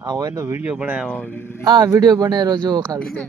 આ હોય તો વિડિયો બનાવ્યો આ વિડિયો બનાવ્યો જો ખાલી તમે.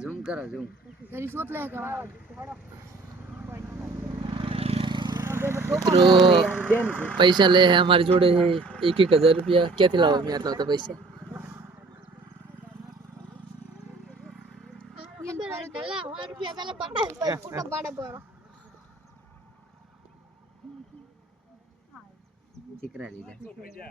ઝૂમ કરો ઝૂમ મિત્રો પૈસા લે હે અમારી જોડે છે એક એક હજાર રૂપિયા. ક્યાંથી લાવો મેં આટલા બધા પૈસા?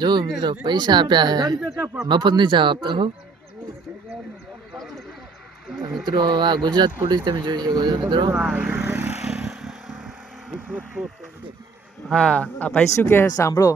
જો મિત્રો પૈસા આપ્યા હે. મફત નહીં ચા આપતા હો. મિત્રો આ ગુજરાત પોલીસ તમે જોઈ શકો છો મિત્રો. હા આ ભાઈ શું કહે સાંભળો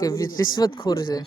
કે રિશ્વતખોર છે.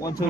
પાંચસો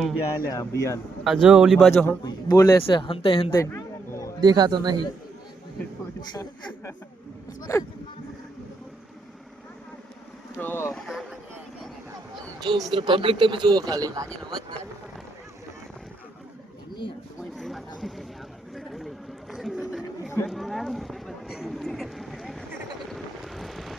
આ જો ઓલી બાજુ બોલે છે હંતે હંતે. देखा तो नहीं। तो जो उधर पब्लिक तो भी जो खाली।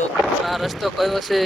તો આ રસ્તો કયો છે?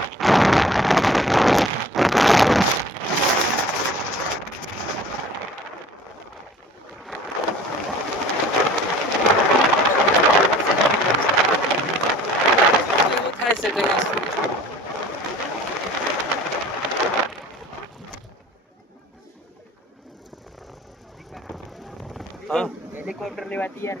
હેલિકોપ્ટર લેવા તૈયાર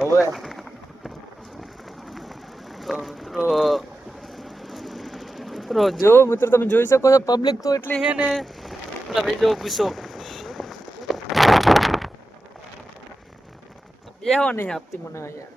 હવે મિત્રો મિત્રો જો મિત્રો તમે જોઈ શકો છો પબ્લિક તો એટલી છે ને. ભાઈ જો ગુસ્સો. બેહવા નહીં આપતી મને અહીંયા.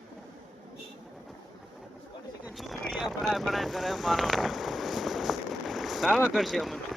બનાય બનાય કરે મારો દાવા કરશે અમને.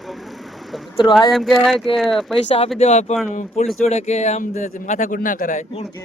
મિત્રો આ એમ કે છે કે પૈસા આપી દેવા પણ પોલીસ જોડે કે આમ માથાકૂટ ના કરાય. કોણ કે?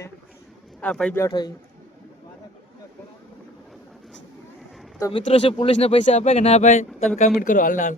આ ભાઈ બેઠો ઈ. તો મિત્રો શું પોલીસ ને પૈસા આપે કે ના ભાઈ? તમે કમેન્ટ કરો હાલ ના હાલ.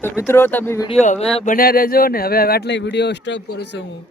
તો મિત્રો તમે વીડિયો હવે બન્યા રહેજો ને હવે આટલા વીડિયો સ્ટોપ કરું છું હું.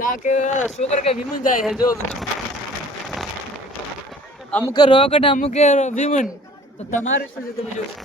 લા કે છોકરા કે વિમન જાય છે જો મિત્રો. અમુક રોકેટ અમુક વિમન તો તમારે શું છે તમે જોશો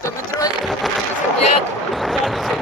તો મિત્રો એક ચાલુ છે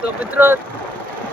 તો મિત્રો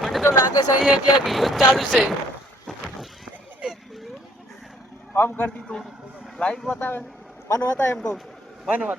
મને તો લાગે છે અહીંયા ક્યાંક યુદ્ધ ચાલુ છે કામ કરતી તું લાઈવ બતાવે મને બતાવે એમ કહું Bueno,